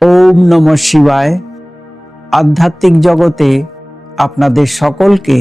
ওম নম শিবায়। আধ্যাত্মিক জগতে আপনাদের সকলকে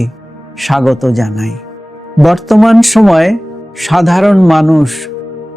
স্বাগত জানাই। বর্তমান সময়ে সাধারণ মানুষ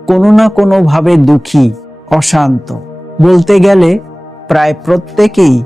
কোনো না কোনোভাবে দুঃখী, অশান্ত। বলতে গেলে প্রায় প্রত্যেকেই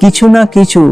কিছু না কিছু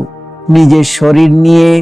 নিজের শরীর নিয়ে,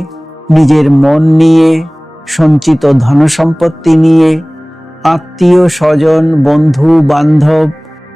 নিজের মন নিয়ে, সঞ্চিত ধনসম্পত্তি নিয়ে, আত্মীয় স্বজন, বন্ধু, বান্ধব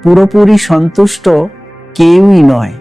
পুরোপুরি সন্তুষ্ট কেউই নয়।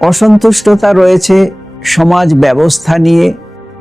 অসন্তুষ্টতা রয়েছে সমাজ ব্যবস্থা নিয়ে,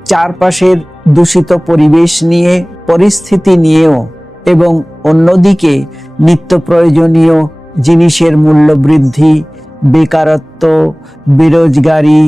চারপাশের দূষিত পরিবেশ নিয়ে, পরিস্থিতি নিয়েও এবং অন্যদিকে নিত্য প্রয়োজনীয় জিনিসের মূল্য বৃদ্ধি, বেকারত্ব, বেরোজগারি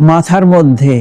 মাথার মধ্যে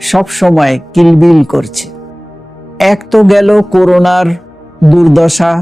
সবসময় কিলবিল করছে। এক তো গেল করোনার দুর্দশা,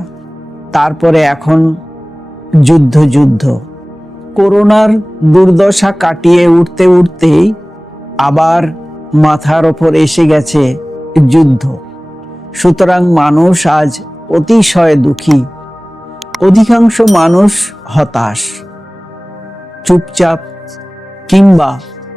তারপরে এখন যুদ্ধ যুদ্ধ করোনার দুর্দশা কাটিয়ে উঠতে উঠতেই আবার মাথার ওপর এসে গেছে যুদ্ধ। সুতরাং মানুষ আজ অতিশয় দুঃখী। অধিকাংশ মানুষ হতাশ, চুপচাপ কিংবা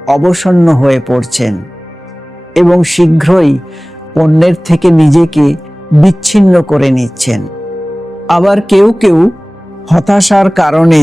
অবসন্ন হয়ে পড়ছেন এবং শীঘ্রই অন্যের থেকে নিজেকে বিচ্ছিন্ন করে নিচ্ছেন। আবার কেউ কেউ হতাশার কারণে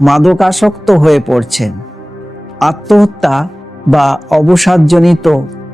মাদকাসক্ত হয়ে পড়ছেন। আত্মহত্যা বা অবসাদজনিত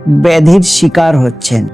ব্যাধির শিকার হচ্ছেন।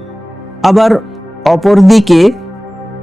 আবার অপরদিকে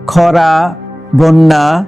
খরা, বন্যা,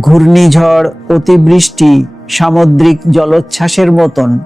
ঘূর্ণিঝড়, অতিবৃষ্টি, সামুদ্রিক জলোচ্ছ্বাসের মতন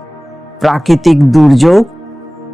প্রাকৃতিক দুর্যোগ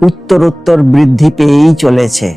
উত্তরোত্তর বৃদ্ধি পেয়েই চলেছে।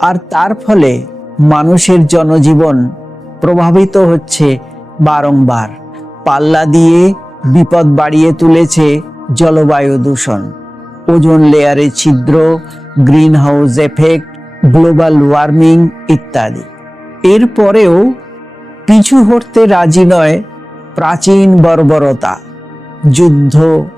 আর তার ফলে মানুষের জনজীবন প্রভাবিত হচ্ছে বারংবার। পাল্লা দিয়ে বিপদ বাড়িয়ে তুলেছে জলবায়ু দূষণ। ওজন লেয়ারে ছিদ্র green house effect, global warming ইত্যাদি। এরপরেও পিছু হটতে রাজি নয় প্রাচীন বর্বরতা। যুদ্ধ,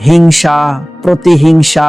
হিংসা, প্রতিহিংসা,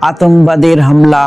আতঙ্কবাদের হামলা,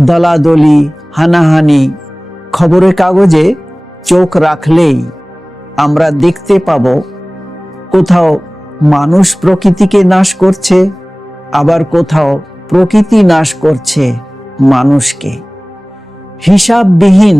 দলাদলি, হানাহানি খবরের কাগজে চোখ রাখলেই আমরা দেখতে পাব কোথাও মানুষ প্রকৃতিকে নাশ করছে, আবার কোথাও প্রকৃতি নাশ করছে মানুষকে। হিসাববিহীন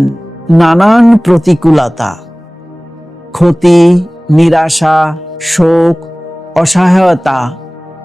নানান প্রতিকূলতা। ক্ষতি, নিরাশা, শোক, অসহায়তা,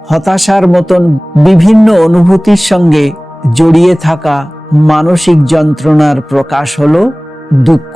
হতাশার মতন বিভিন্ন অনুভূতির সঙ্গে জড়িয়ে থাকা মানসিক যন্ত্রণার প্রকাশ হলো দুঃখ।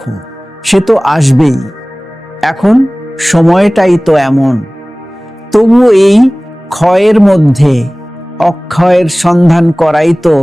সে তো আসবেই। এখন সময়টাই তো এমন। তবু এই ক্ষয়ের মধ্যে অক্ষয়ের সন্ধান করাই তো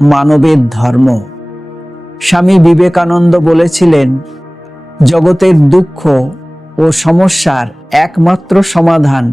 মানবের ধর্ম। স্বামী বিবেকানন্দ বলেছিলেন, জগতের দুঃখ ও সমস্যার একমাত্র সমাধান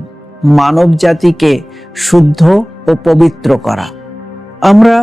মানব জাতিকে শুদ্ধ ও পবিত্র করা। আমরা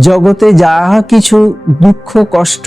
জগতে যাহা কিছু দুঃখ, কষ্ট,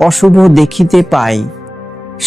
অশুভ দেখিতে পাই,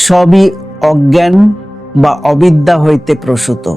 সবই অজ্ঞান বা অবিদ্যা হইতে প্রসূত।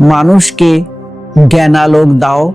মানুষকে জ্ঞানালোক দাও।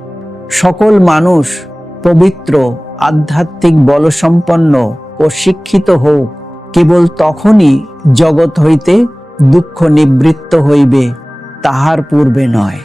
সকল মানুষ পবিত্র, আধ্যাত্মিক, বলসম্পন্ন ও শিক্ষিত হোক। কেবল তখনই জগৎ হইতে দুঃখ নিবৃত্ত হইবে, তাহার পূর্বে নয়।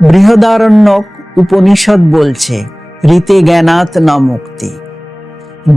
বৃহদারণ্যক উপনিষদ বলছে রীতে জ্ঞানাত না মুক্তি।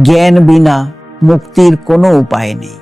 জ্ঞান বিনা মুক্তির কোনো উপায় নেই।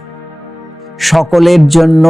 সকলের জন্য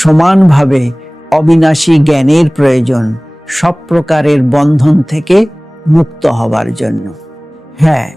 সমানভাবে অবিনাশী জ্ঞানের প্রয়োজন, সব প্রকারের বন্ধন থেকে মুক্ত হবার জন্য। হ্যাঁ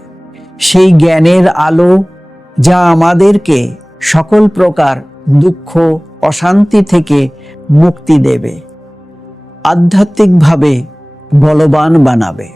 সেই জ্ঞানের আলো যা আমাদেরকে সকল প্রকার দুঃখ, অশান্তি থেকে মুক্তি দেবে, আধ্যাত্মিকভাবে বলবান বানাবে,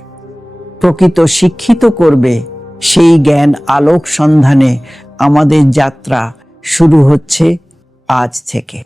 প্রকৃত শিক্ষিত করবে সেই জ্ঞান আলোক সন্ধানে আমাদের যাত্রা শুরু হচ্ছে আজ থেকে।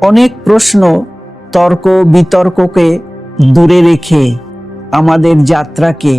অনেক প্রশ্ন তর্ক বিতর্ককে দূরে রেখে আমাদের যাত্রাকে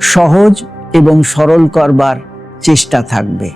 সহজ এবং সরল করবার চেষ্টা থাকবে।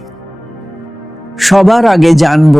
সবার আগে জানব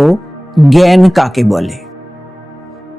জ্ঞান কাকে বলে।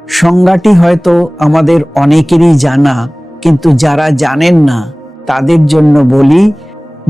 সংজ্ঞাটি হয়তো আমাদের অনেকেরই জানা, কিন্তু যারা জানেন না, তাদের জন্য বলি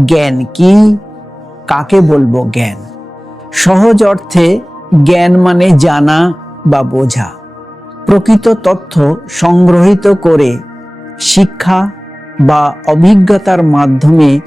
জ্ঞান কি? কাকে বলব জ্ঞান? সহজ অর্থে জ্ঞান মানে জানা বা বোঝা। প্রকৃত তথ্য সংগ্রহিত করে শিক্ষা বা অভিজ্ঞতার মাধ্যমে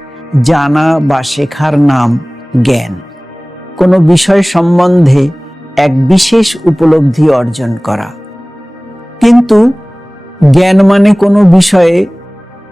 জানা বা শেখার নাম জ্ঞান। কোনো বিষয় সম্বন্ধে এক বিশেষ উপলব্ধি অর্জন করা। কিন্তু জ্ঞান মানে কোনো বিষয়ে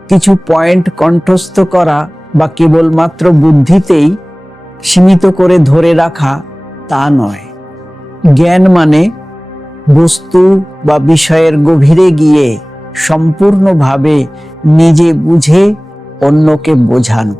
কিছু পয়েন্ট কণ্ঠস্থ করা বা কেবলমাত্র বুদ্ধিতেই সীমিত করে ধরে রাখা তা নয়। জ্ঞান মানে বস্তু বা বিষয়ের গভীরে গিয়ে সম্পূর্ণভাবে নিজে বুঝে অন্যকে বোঝানো।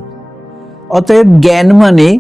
অতএব জ্ঞান মানে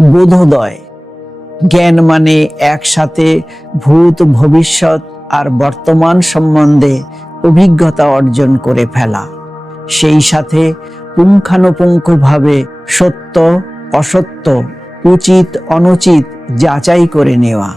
বোধোদয়। জ্ঞান মানে একসাথে ভূত, ভবিষ্যৎ আর বর্তমান সম্বন্ধে অভিজ্ঞতা অর্জন করে ফেলা। সেই সাথে পুঙ্খানুপুঙ্খভাবে সত্য অসত্য, উচিত, অনুচিত যাচাই করে নেওয়া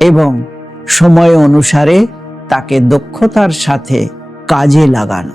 এবং সময় অনুসারে তাকে দক্ষতার সাথে কাজে লাগানো।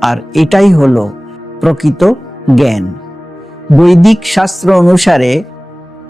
আর এটাই হলো প্রকৃত জ্ঞান। বৈদিক শাস্ত্র অনুসারে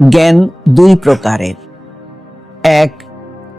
জ্ঞান দুই প্রকারের। এক,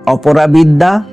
অপরাবিদ্যা,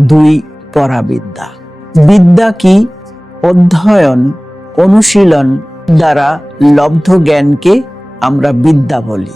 দুই, পরাবিদ্যা। বিদ্যা কি? অধ্যয়ন, অনুশীলন দ্বারা লব্ধ জ্ঞানকে আমরা বিদ্যা বলি।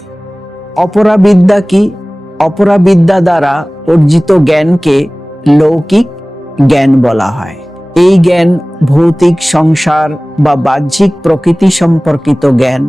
অপরাবিদ্যা কি? অপরাবিদ্যা দ্বারা অর্জিত জ্ঞানকে লৌকিক জ্ঞান বলা হয়। এই জ্ঞান ভৌতিক সংসার বা বাহ্যিক প্রকৃতি সম্পর্কিত জ্ঞান।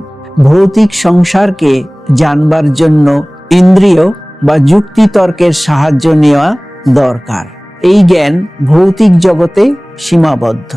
ভৌতিক সংসারকে জানবার জন্য ইন্দ্রিয় বা যুক্তিতর্কের সাহায্য নেওয়া দরকার। এই জ্ঞান ভৌতিক জগতে সীমাবদ্ধ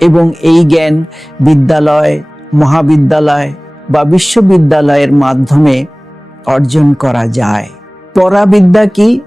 এবং এই জ্ঞান বিদ্যালয়, মহাবিদ্যালয় বা বিশ্ববিদ্যালয়ের মাধ্যমে অর্জন করা যায়। পরাবিদ্যা কি?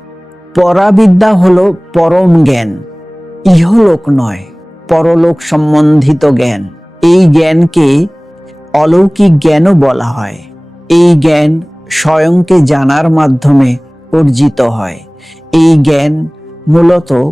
পরাবিদ্যা হলো পরম জ্ঞান। ইহলোক নয়, পরলোক সম্বন্ধিত জ্ঞান। এই জ্ঞানকে অলৌকিক জ্ঞানও বলা হয়। এই জ্ঞান স্বয়ংকে জানার মাধ্যমে অর্জিত হয়। এই জ্ঞান মূলত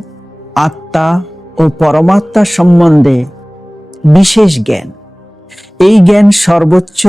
আত্মা ও পরমাত্মা সম্বন্ধে বিশেষ জ্ঞান। এই জ্ঞান সর্বোচ্চ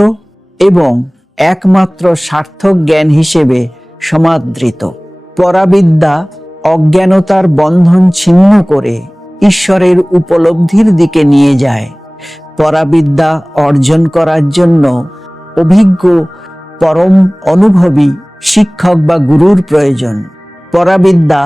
এবং একমাত্র সার্থক জ্ঞান হিসেবে সমাদৃত। পরাবিদ্যা অজ্ঞানতার বন্ধন ছিন্ন করে ঈশ্বরের উপলব্ধির দিকে নিয়ে যায়। পরাবিদ্যা অর্জন করার জন্য অভিজ্ঞ, পরম অনুভবী শিক্ষক বা গুরুর প্রয়োজন। পরাবিদ্যা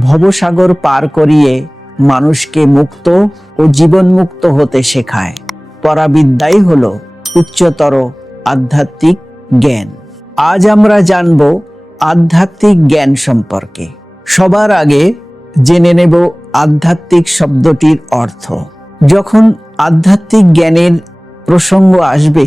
ভবসাগর পার করিয়ে মানুষকে মুক্ত ও জীবনমুক্ত হতে শেখায়। পরাবিদ্যাই হল উচ্চতর আধ্যাত্মিক জ্ঞান। আজ আমরা জানব আধ্যাত্মিক জ্ঞান সম্পর্কে। সবার আগে জেনে নেব আধ্যাত্মিক শব্দটির অর্থ। যখন আধ্যাত্মিক জ্ঞানের প্রসঙ্গ আসবে,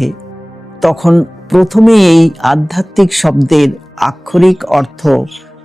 তখন প্রথমে এই আধ্যাত্মিক শব্দের আক্ষরিক অর্থ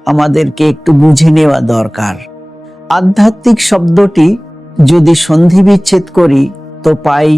আমাদেরকে একটু বুঝে নেওয়া দরকার। আধ্যাত্মিক শব্দটি যদি সন্ধি বিচ্ছেদ করি, তো পাই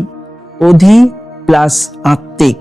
অধি প্লাস আত্মিক,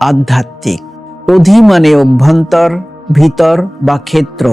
আধ্যাত্মিক। অধি মানে অভ্যন্তর, ভিতর বা ক্ষেত্র।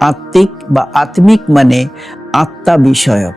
আত্মিক বা আত্মিক মানে আত্মা বিষয়ক।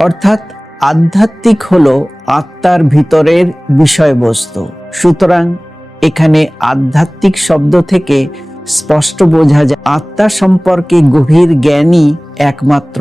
অর্থাৎ আধ্যাত্মিক হলো আত্মার ভিতরের বিষয়বস্তু। সুতরাং এখানে আধ্যাত্মিক শব্দ থেকে স্পষ্ট বোঝা যায়, আত্মা সম্পর্কে গভীর জ্ঞানই একমাত্র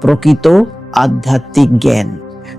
প্রকৃত আধ্যাত্মিক জ্ঞান।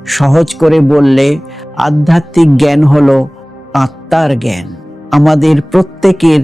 সহজ করে বললে, আধ্যাত্মিক জ্ঞান হলো আত্মার জ্ঞান। আমাদের প্রত্যেকের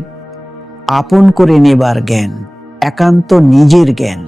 আপন করে নেবার জ্ঞান, একান্ত নিজের জ্ঞান।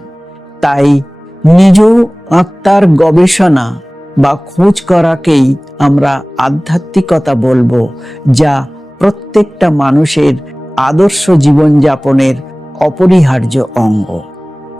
তাই নিজ আত্মার গবেষণা বা খোঁজ করাকেই আমরা আধ্যাত্মিকতা বলব, যা প্রত্যেকটা মানুষের আদর্শ জীবনযাপনের অপরিহার্য অঙ্গ।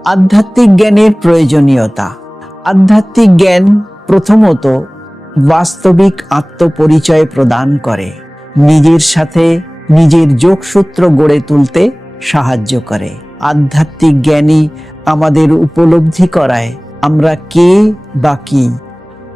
আধ্যাত্মিক জ্ঞানের প্রয়োজনীয়তা। আধ্যাত্মিক জ্ঞান প্রথমত বাস্তবিক আত্মপরিচয় প্রদান করে, নিজের সাথে নিজের যোগসূত্র গড়ে তুলতে সাহায্য করে। আধ্যাত্মিক জ্ঞানী আমাদের উপলব্ধি করায়, আমরা কে বা কি?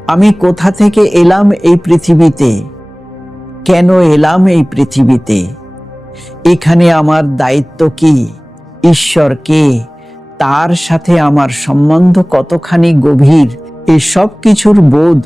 আমি কোথা থেকে এলাম এই পৃথিবীতে? কেন এলাম এই পৃথিবীতে? এখানে আমার দায়িত্ব কি? ঈশ্বর কে? তার সাথে আমার সম্বন্ধ কতখানি গভীর? এই সব কিছুর বোধ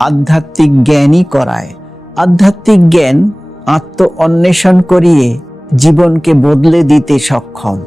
আধ্যাত্মিক জ্ঞানই করায়। আধ্যাত্মিক জ্ঞান আত্ম অন্বেষণ করিয়ে জীবনকে বদলে দিতে সক্ষম।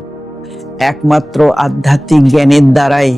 একমাত্র আধ্যাত্মিক জ্ঞানের দ্বারাই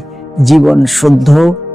জীবন শুদ্ধ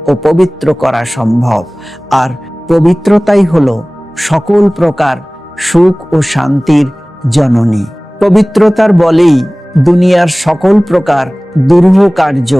ও পবিত্র করা সম্ভব। আর পবিত্রতাই হল সকল প্রকার সুখ ও শান্তির জননী। পবিত্রতার বলেই দুনিয়ার সকল প্রকার দুরূহ কার্য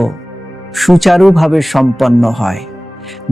সুচারুভাবে সম্পন্ন হয়।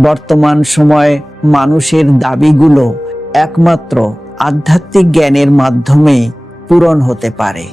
বর্তমান সময়ে মানুষের দাবিগুলো একমাত্র আধ্যাত্মিক জ্ঞানের মাধ্যমে পূরণ হতে পারে।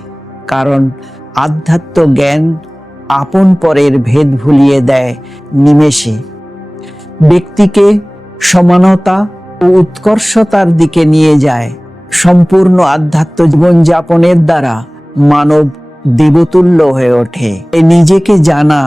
কারণ আধ্যাত্ম জ্ঞান আপন পরের ভেদ ভুলিয়ে দেয় নিমেষে। ব্যক্তিকে সমানতা ও উৎকর্ষতার দিকে নিয়ে যায় সম্পূর্ণ আধ্যাত্ম জীবনযাপনের দ্বারা মানব দেবতুল্য হয়ে ওঠে। নিজেকে জানা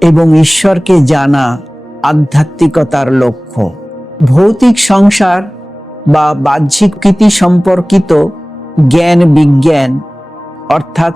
এবং ঈশ্বরকে জানা আধ্যাত্মিকতার লক্ষ্য। ভৌতিক সংসার বা বাহ্যিক কৃতি সম্পর্কিত জ্ঞান বিজ্ঞান, অর্থাৎ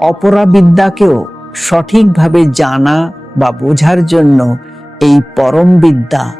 অপরাবিদ্যাকেও সঠিকভাবে জানা বা বোঝার জন্য এই পরম বিদ্যা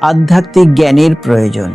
আধ্যাত্মিক জ্ঞানের প্রয়োজন।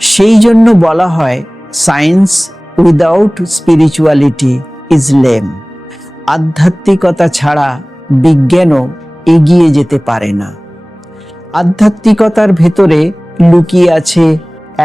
সেই জন্য বলা হয় science without spirituality is lame আধ্যাত্মিকতা ছাড়া বিজ্ঞানও এগিয়ে যেতে পারে না। আধ্যাত্মিকতার ভেতরে লুকিয়ে আছে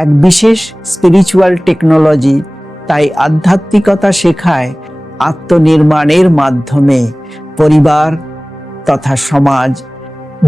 এক বিশেষ স্পিরিচুয়াল টেকনোলজি তাই আধ্যাত্মিকতা শেখায় আত্মনির্মাণের মাধ্যমে পরিবার তথা সমাজ,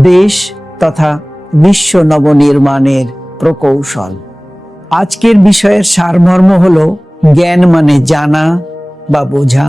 দেশ তথা বিশ্ব নবনির্মাণের প্রকৌশল। আজকের বিষয়ের সারমর্ম হল জ্ঞান মানে জানা বা বোঝা,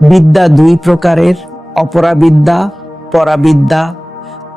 বিদ্যা দুই প্রকারের, অপরাবিদ্যা পরাবিদ্যা।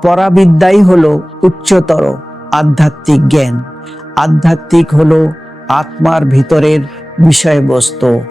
পরাবিদ্যাই হলো উচ্চতর আধ্যাত্মিক জ্ঞান। আধ্যাত্মিক হলো আত্মার ভিতরের বিষয়বস্তু।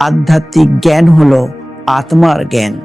আধ্যাত্মিক জ্ঞান হলো আত্মার জ্ঞান।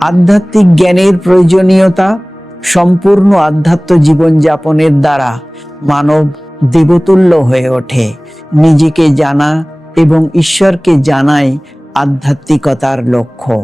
আধ্যাত্মিক জ্ঞানের প্রয়োজনীয়তা সম্পূর্ণ আধ্যাত্ম জীবনযাপনের দ্বারা মানব দেবতুল্য হয়ে ওঠে। নিজেকে জানা এবং ঈশ্বরকে জানাই আধ্যাত্মিকতার লক্ষ্য।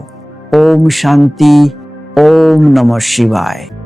ওম শান্তি। ওম নম শিবায়।